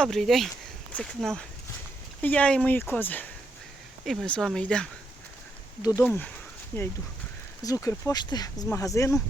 Добрий день, це канал. Я і мої кози. І ми з вами йдемо додому. Я йду з Укрпошти, з магазину.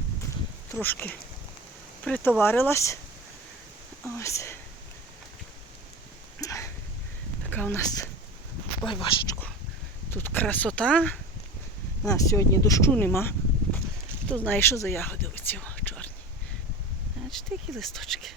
Трошки притоварилась. Ось. Така у нас. Ой, башечку. Тут красота. У нас сьогодні дощу нема. Хто знає, що за ягоди оці чорні. Бачите, які листочки.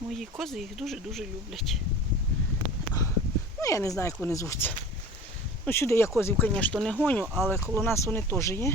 Мої кози їх дуже-дуже люблять. Ну, я не знаю, як вони звуться. Ну, сюди я козів, звісно, не гоню, але коло нас вони теж є.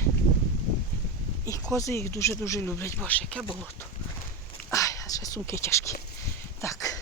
І кози їх дуже-дуже люблять. Боже, яке болото. Ай, а ще сумки тяжкі. Так,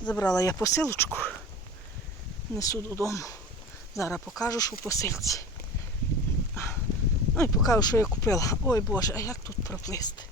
забрала я посилочку. Несу додому. Зараз покажу, що в посилці. Ну і покажу, що я купила. Ой Боже, а як тут проплисти?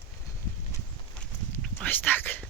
Ось так.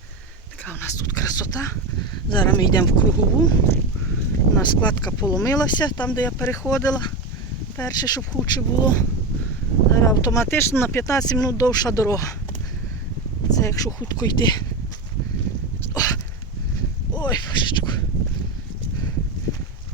Така у нас тут красота. Зараз ми йдемо в кругову. У нас складка поломилася там, де я переходила. Перше, щоб хуче було. Зараз автоматично на 15 минут довша дорога. Це якщо хутко йти. О! Ой, божечку.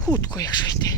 Хутко, якщо йти.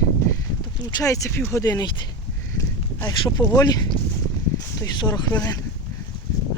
То виходить півгодини йти. А якщо поволі, то й 40 хвилин.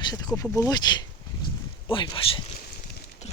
А ще тако по болоті. Ой Боже,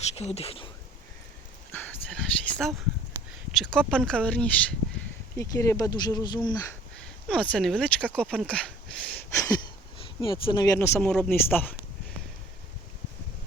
трошки одихну. Це наш став. Чи копанка верніше, в якій риба дуже розумна. Ну, а це невеличка копанка. Ні, це, мабуть, саморобний став.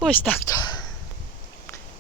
Ось так то.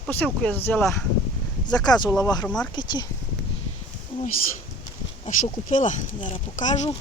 Посилку я взяла, заказувала в агромаркеті. Ось. А що купила, зараз покажу.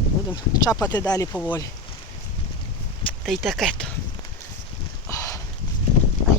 Будемо чапати далі поволі. Та й таке то.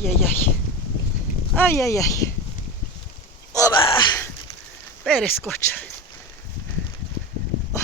Ай-яй-яй. Ай-яй-яй. Оба! Перескочили. О,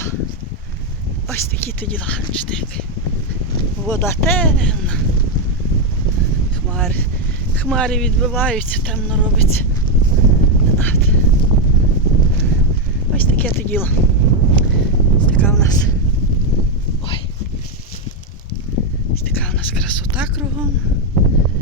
ось такі то діла. Вода темна. Хмари. Хмари відбиваються, темно робиться. От. Ось таке то діло. Ось така у нас. Ой. Ось така у нас красота кругом.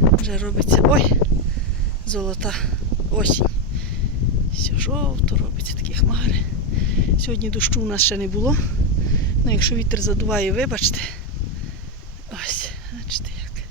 Вже робиться. Ой! Золота осінь. Все жовто робиться такі хмари. Сьогодні дощу у нас ще не було. Ну, якщо вітер задуває, вибачте. Ось, бачите як.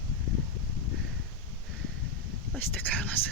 Ось така у нас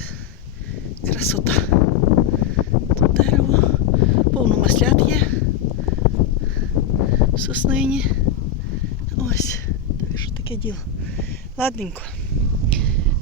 красота. Тут дерево, повно маслят є в соснині. Ось, так що таке діло. Ладненько.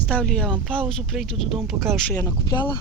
Ставлю я вам паузу, прийду додому, покажу, що я накупляла.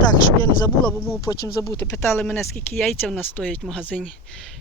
Так, щоб я не забула, бо можу потім забути. Питали мене, скільки яйця в нас стоять в магазині.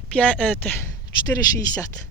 П'я- е, те, 4,60.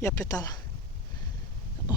Я питала. О.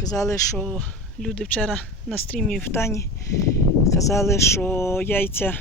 Казали, що люди вчора на стрімі в Тані казали, що яйця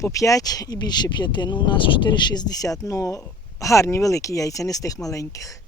по 5 і більше 5. Ну, у нас 4,60. Ну, гарні, великі яйця, не з тих маленьких.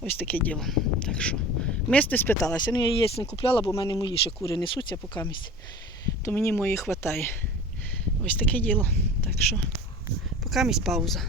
Ось таке діло. Так що. Мисти спиталася, ну я яєць не купляла, бо в мене мої ще кури несуться поки місць. То мені мої вистачає. Ось таке діло. Так що, поки місць пауза.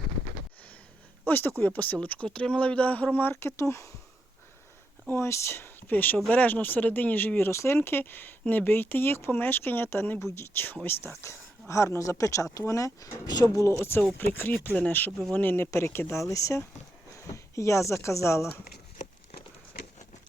Ось таку я посилочку отримала від агромаркету. Ось, пише, обережно всередині живі рослинки, не бийте їх, помешкання та не будіть. Ось так. Гарно запечатуване. Все було оце прикріплене, щоб вони не перекидалися. Я заказала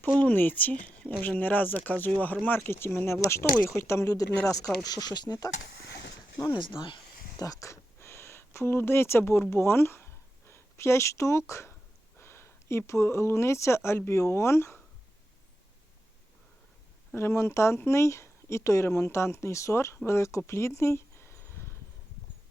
полуниці. Я вже не раз заказую в агромаркеті, мене влаштовує, хоч там люди не раз кажуть, що щось не так. Ну, не знаю. Так. Полуниця бурбон 5 штук. І полуниця альбіон. Ремонтантний. І той ремонтантний сор, великоплідний.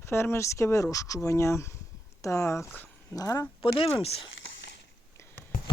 Фермерське вирощування. Так, зараз подивимося,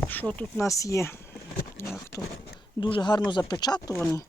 що тут у нас є. Як то дуже гарно запечатуваний.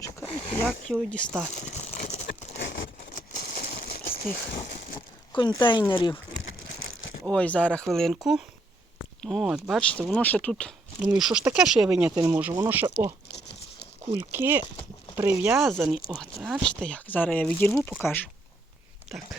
Чекайте, як його дістати. З тих контейнерів. Ой, зараз хвилинку. От, бачите, воно ще тут. Думаю, що ж таке, що я виняти не можу. Воно ще, о, кульки прив'язані. От, бачите як. Зараз я відірву, покажу. Так.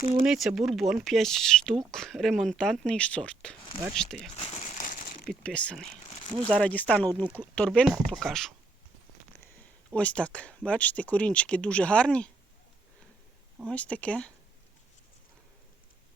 Полуниця бурбон 5 штук, ремонтантний сорт. Бачите як? Підписаний. Ну, зараз дістану одну торбинку, покажу. Ось так. Бачите, корінчики дуже гарні. Ось таке.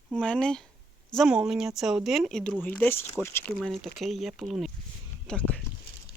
У мене замовлення. Це один і другий. Десять корчиків у мене таке є полуни. Так.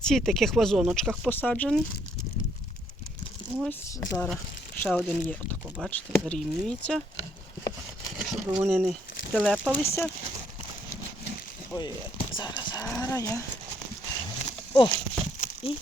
Ці таких вазоночках посаджені. Ось зараз ще один є. Отако, бачите, вирівнюється. Щоб вони не телепалися. Ой, зараз, зараз я. О! І,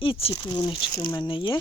і ці полунички в мене є.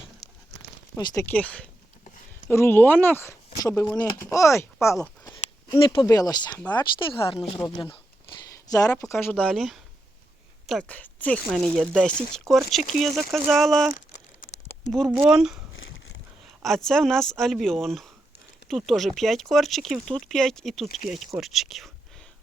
Ось таких рулонах, щоб вони. Ой, впало! Не побилося. Бачите, як гарно зроблено. Зараз покажу далі. Так, цих в мене є 10 корчиків, я заказала. Бурбон. А це в нас альбіон. Тут теж 5 корчиків, тут 5 і тут 5 корчиків.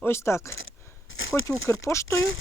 Ось так. Хоч Укрпоштою,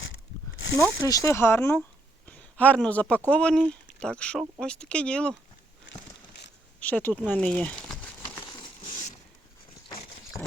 але прийшли гарно, гарно запаковані. Так що ось таке діло. Ще тут в мене є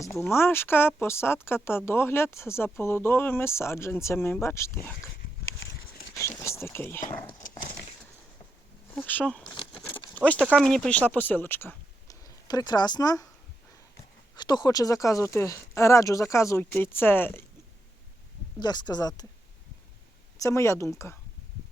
якась бумажка, посадка та догляд за плодовими саджанцями. Бачите як? Ще ось таке є. Так що, ось така мені прийшла посилочка. Прекрасна. Хто хоче заказувати, раджу заказуйте. Це, як сказати, це моя думка.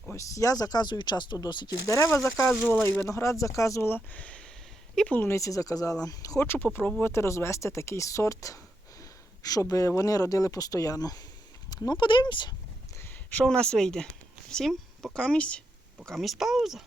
Ось я заказую часто досить. І дерева заказувала, і виноград заказувала, і полуниці заказала. Хочу попробувати розвести такий сорт, щоб вони родили постійно. Ну, подивимося, що в нас вийде. Всім покамість, покамість пауза.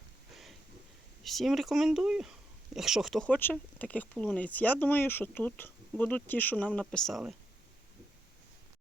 Всім рекомендую. Якщо хто хоче таких полуниць. Я думаю, що тут будуть ті, що нам написали.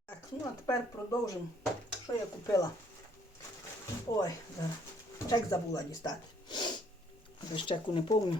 Так, ну а тепер продовжимо. Що я купила? Ой. Чек забула дістати. Без чеку не повню.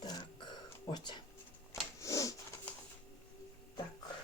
Так, ось. Так.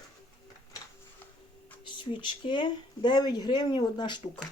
Свічки 9 гривень одна штука.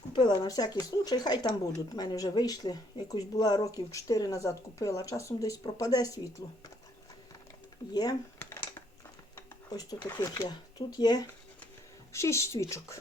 Купила на всякий случай, хай там будуть. У мене вже вийшли. Якось була років 4 назад купила. Часом десь пропаде світло. Є. Ось тут таких я. Тут є 6 свічок.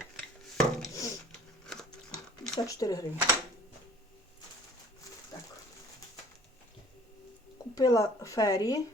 54 гривні. Так. Купила фері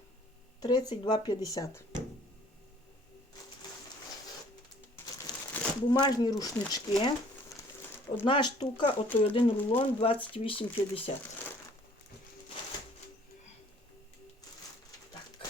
32,50. Бумажні рушнички. Одна штука, отой один рулон 28,50. Так.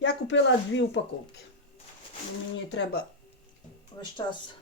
Я купила дві упаковки. Мені треба весь час,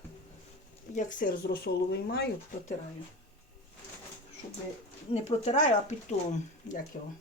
як сир з розсолу виймаю, протираю. Щоб не протираю, а під ту, як його.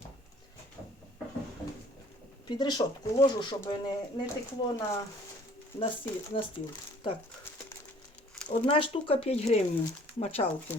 Під решетку ложу, щоб не, не текло на, на, стіл, на стіл. Так. Одна штука 5 гривень мочалки.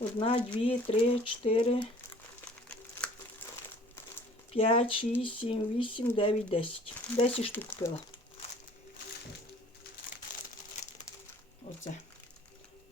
Одна, дві, три, чотири, п'ять, шість, сім, вісім, дев'ять, десять. Десять штук купила. Оце.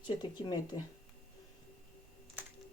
Це такі мити.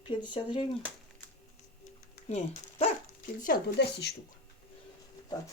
50 гривень. Ні, так, 50, бо 10 штук. Так.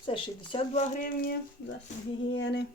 Це 62 гривні засіб гігієни.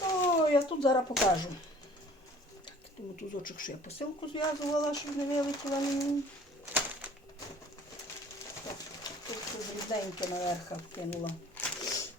О, я тут зараз покажу. Так, тому тузочок, що я посилку зв'язувала, щоб не вилетіла мені. Так, тут рідненьке наверх вкинула.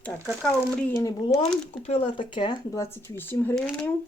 Так, какао мрії не було. Купила таке 28 гривень.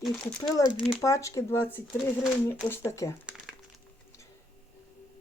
І купила дві пачки 23 гривні. Ось таке.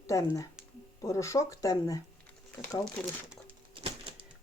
Темне. Порошок темне. Какао-порошок.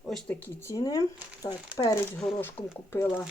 Ось такі ціни. Так, перець горошком купила.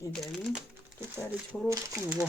І де він? Тут перець горошком. Во.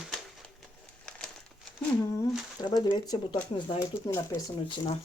Угу. Треба дивитися, бо так не знаю. Тут не написано ціна.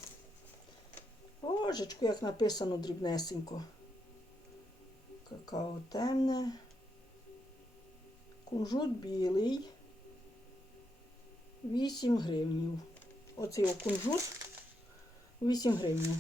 Божечку, як написано дрібнесенько. Какао темне. Кунжут білий. 8 гривнів. Оцей кунжут 8 гривень.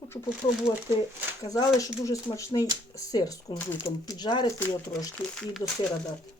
Хочу попробувати. Казали, що дуже смачний сир з кунжутом. Піджарити його трошки і до сира дати.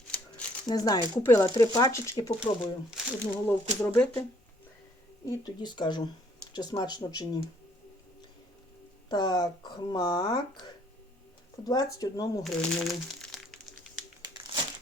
Не знаю, купила три пачечки, попробую одну головку зробити. І тоді скажу, чи смачно, чи ні. Так, мак по 21 гривнею.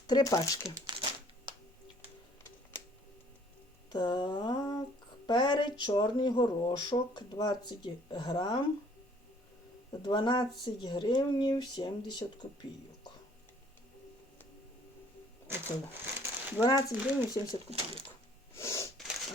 Три пачки. Так, перець, чорний горошок 20 грам, 12 гривнів 70 копійок. Оце. 12 гривень 70 копійок.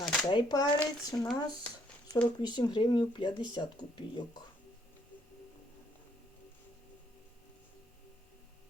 А цей перець у нас 48 гривнів 50 копійок.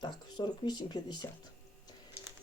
Так, 48,50.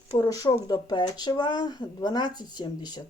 Порошок до печива 12,70.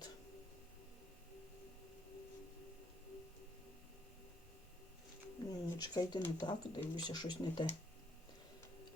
Чекайте, не так, дивлюся, щось не те.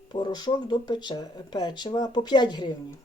Порошок до пече, печива по 5 гривень.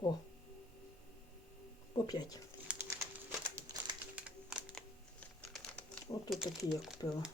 О. По 5. От тут такий я купила.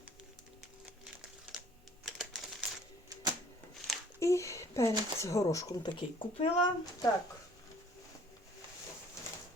І перець горошком такий купила. Так.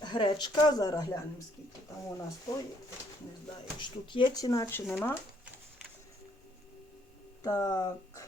Гречка, зараз глянемо, скільки там вона стоїть. Не знаю, чи тут є ціна, чи нема. Так.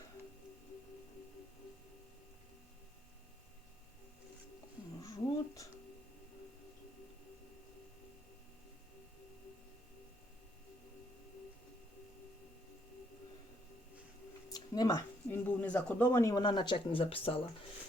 Нема. Він був не закодований, вона на чек не записала.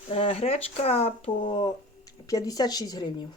Е, гречка по 56 гривнів.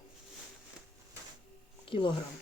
Кілограм.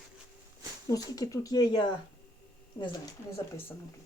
Ну, скільки тут є, я не знаю, не записано тут.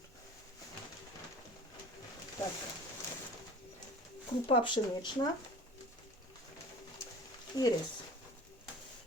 Так. Крупа пшенична. І рис.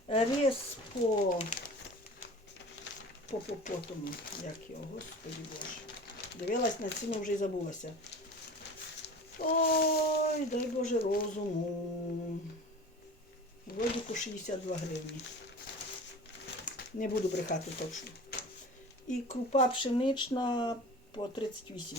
Рис по по, по, як його, господи Боже. Дивилась на ціну, вже й забулася. Ой, дай Боже розуму. Вроді 62 гривні. Не буду брехати точно. І крупа пшенична по 38.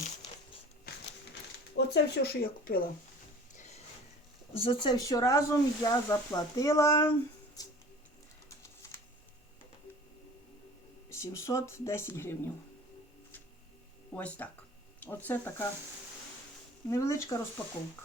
Оце все, що я купила. За це все разом я заплатила 710 гривень. Ось так. Оце така невеличка розпаковка.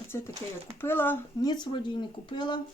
Оце таке я купила. Ніц вроді не купила.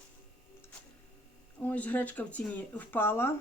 Ось гречка в ціні впала.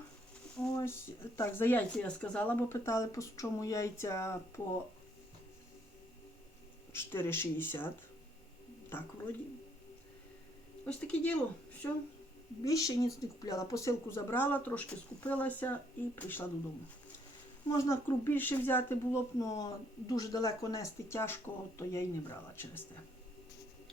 Ось так, за яйця я сказала, бо питали, по чому яйця по 4,60. Так, вроді. Ось таке діло. Все. Більше ніц не купляла. Посилку забрала, трошки скупилася і прийшла додому. Можна круп більше взяти було б, але дуже далеко нести тяжко, то я й не брала через те.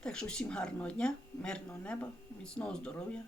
Так що всім гарного дня, мирного неба, міцного здоров'я.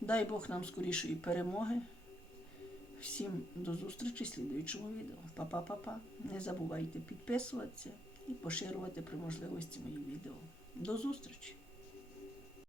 Дай Бог нам скорішої перемоги. Всім до зустрічі в слідуючому відео. Па-па-па-па. Не забувайте підписуватися і поширювати при можливості мої відео. До зустрічі!